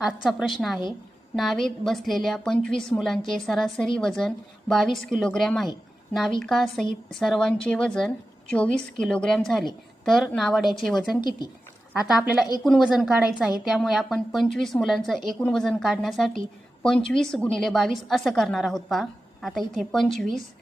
आजचा प्रश्न आहे नावेत बसलेल्या पंचवीस मुलांचे सरासरी वजन बावीस किलोग्रॅम आहे. नाविकासहित सर्वांचे वजन चोवीस किलोग्रॅम झाले तर नावाड्याचे वजन किती? आता आपल्याला एकूण वजन काढायचं आहे त्यामुळे आपण पंचवीस मुलांचं एकूण वजन काढण्यासाठी पंचवीस गुणिले बावीस असं करणार आहोत पा आता इथे पंचवीस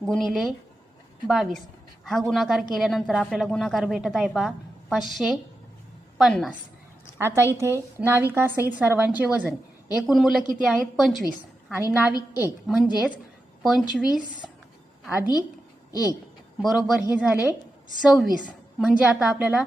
गुणिले बावीस. हा गुणाकार केल्यानंतर आपल्याला गुणाकार भेटत आहे पा पाचशे पन्नास. आता इथे नाविकासहित सर्वांचे वजन. एकूण मुलं किती आहेत? पंचवीस. आणि नाविक एक. म्हणजेच पंचवीस अधिक एक. बरोबर हे झाले सव्वीस. म्हणजे आता आपल्याला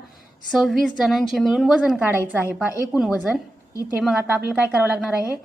सव्वीस जणांचे मिळून वजन काढायचं आहे. पा एकूण वजन. इथे मग आता आपल्याला काय करावं लागणार आहे?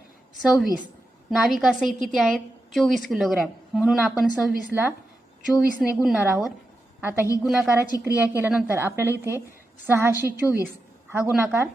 सव्वीस. नाविकासहित किती आहेत? चोवीस किलोग्रॅम. म्हणून आपण सव्वीसला चोवीसने गुणणार आहोत. आता ही गुणाकाराची क्रिया केल्यानंतर आपल्याला इथे सहाशे चोवीस हा गुणाकार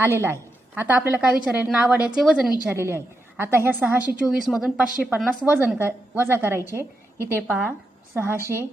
आलेला आहे. आता आपल्याला काय विचारेल नावाड्याचे वजन विचारलेले आहे. आता ह्या सहाशे चोवीसमधून पाचशे पन्नास वजन कर वजा करायचे. इथे पहा सहाशे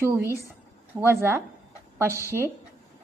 चोवीस वजा पाचशे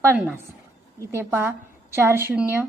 पन्नास. इथे पहा चार शून्य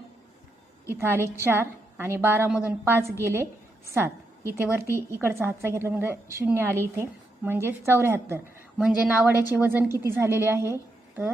इथं आले चार आणि बारामधून पाच गेले सात. इथे वरती इकडचा हातचा घेतला म्हणजे शून्य आले इथे म्हणजे चौऱ्याहत्तर. म्हणजे नावाड्याचे वजन किती झालेले आहे? तर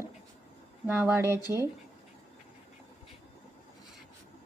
नावाड्याचे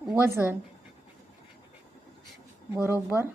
वजन. बरोबर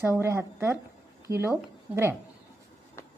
चौऱ्याहत्तर किलोग्रॅम.